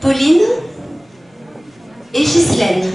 Pauline et Ghislaine.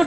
Ha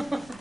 ha ha.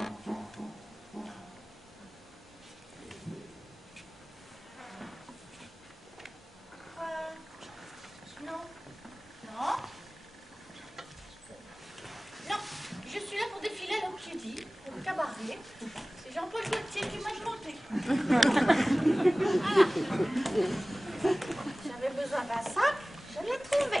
J'avais besoin d'un sac, je l'ai trouvé.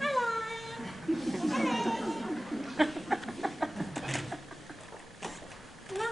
Alors, allez. Là,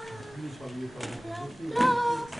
là, là.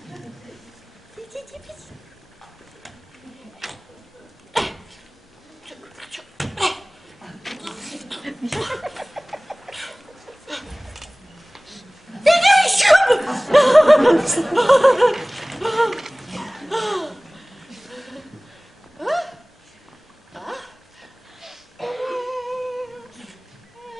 c'est trop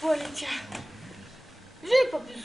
Полеча.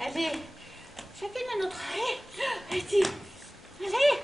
Allez, chacune notre allez, allez.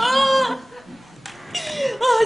Oh, oh,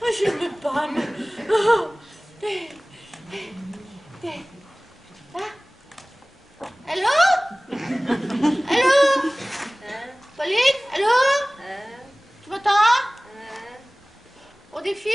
oh, je me panne. Oh. Là. Allô Allô Pauline? Allô Tu m'entends? On défile?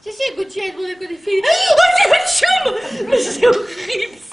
Si, si, Gauthier, on défile. Ah, oh, c'est la chum Mais c'est horrible!